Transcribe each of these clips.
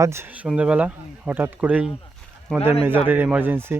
আজ সন্ধেবেলা হঠাৎ করেই আমাদের মেজরের এমার্জেন্সি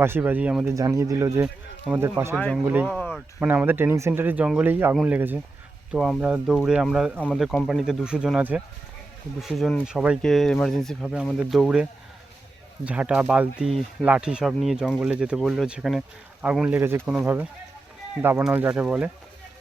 বাসি বাজি আমাদের জানিয়ে দিল যে আমাদের পাশের জঙ্গলেই মানে আমাদের ট্রেনিং সেন্টারের জঙ্গলেই আগুন লেগেছে। তো আমরা দৌড়ে আমরা আমাদের কোম্পানিতে দুশো জন আছে। তো দুশো জন সবাইকে এমার্জেন্সিভাবে আমাদের দৌড়ে ঝাঁটা বালতি লাঠি সব নিয়ে জঙ্গলে যেতে বলল সেখানে আগুন লেগেছে কোনোভাবে দাবানল যাকে বলে।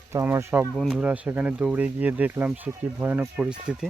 তো আমার সব বন্ধুরা সেখানে দৌড়ে গিয়ে দেখলাম সে কী ভয়ানক পরিস্থিতি।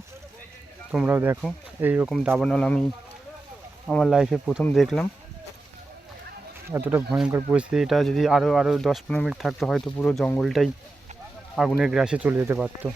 তোমরাও দেখো। এই রকম দাবানল আমি আমার লাইফে প্রথম দেখলাম। এতটা ভয়ঙ্কর পরিস্থিতিটা যদি আরও আরও দশ পনেরো মিনিট থাকতো, হয়তো পুরো জঙ্গলটাই আগুনের গ্রাসে চলে যেতে পারতো।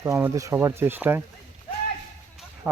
তো আমাদের সবার চেষ্টায়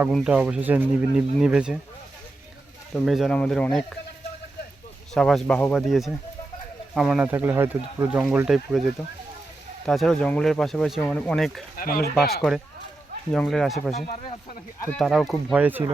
আগুনটা অবশেষে নিভে নিভেছে। তো মেজর আমাদের অনেক সাবাস বাহবা দিয়েছে। আমার না থাকলে হয়তো পুরো জঙ্গলটাই পুড়ে যেত। তাছাড়াও জঙ্গলের পাশাপাশি অনেক মানুষ বাস করে। জঙ্গলের আশেপাশে। তো তারাও খুব ভয়ে ছিল।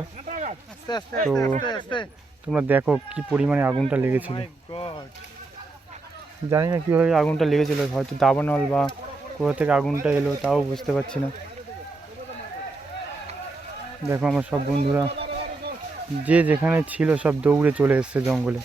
তো তোমরা দেখো কি পরিমাণে আগুনটা লেগেছিল। জানি না কীভাবে আগুনটা লেগেছিল, হয়তো দাবানল বা কোথা থেকে আগুনটা এলো তাও বুঝতে পারছি না। দেখো আমার সব বন্ধুরা, যে যেখানে ছিল সব দৌড়ে চলে এসছে জঙ্গলে।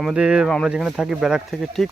আমাদের, আমরা যেখানে থাকি ব্যারাক থেকে ঠিক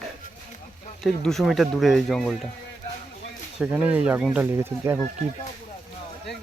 ঠিক দুশো মিটার দূরে এই জঙ্গলটা। সেখানেই এই আগুনটা লেগেছে। দেখো কি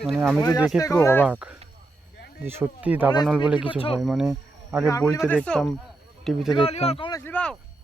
মানে আমি তো দেখে পুরো অবাক যে সত্যি দাবানল বলে কিছু হয়। মানে আগে বইতে দেখতাম টিভিতে দেখতাম।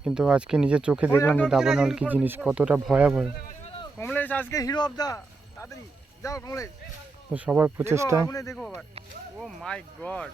কিন্তু আজকে নিজের চোখে দেখলাম যে দাবানল কি জিনিস কতটা ভয়াবহ। কমলেশ আজকে হিরো অফ দা তাড়াতাড়ি। যাও কমলেশ। তো সবার ও মাই গড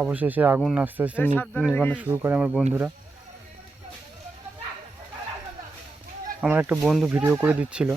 অবশেষে আগুন আস্তে আস্তে নিভানো শুরু করে আমার বন্ধুরা। আমার একটা বন্ধু ভিডিও করে দিচ্ছিল।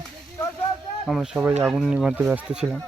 আমরা সবাই আগুন নিভাতে ব্যস্ত ছিলাম।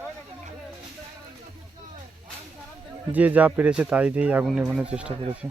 যে যা পেরেছে তাই দিয়েই আগুন নেভানোর চেষ্টা করেছে।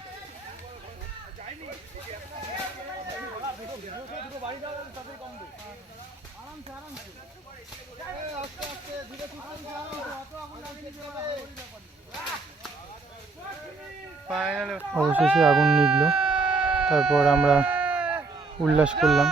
অবশেষে আগুন নিভলো। তারপর আমরা উল্লাস করলাম।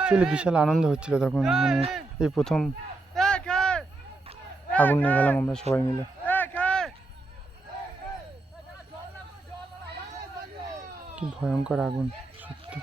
অ্যাকচুয়ালি বিশাল আনন্দ হচ্ছিল তখন মানে এই প্রথম আগুন নিয়ে গেলাম আমরা সবাই মিলে। কি ভয়ঙ্কর আগুন, সত্যি।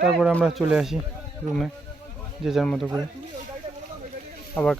তারপরে আমরা চলে আসি রুমে। যে যার মতো করে। আবার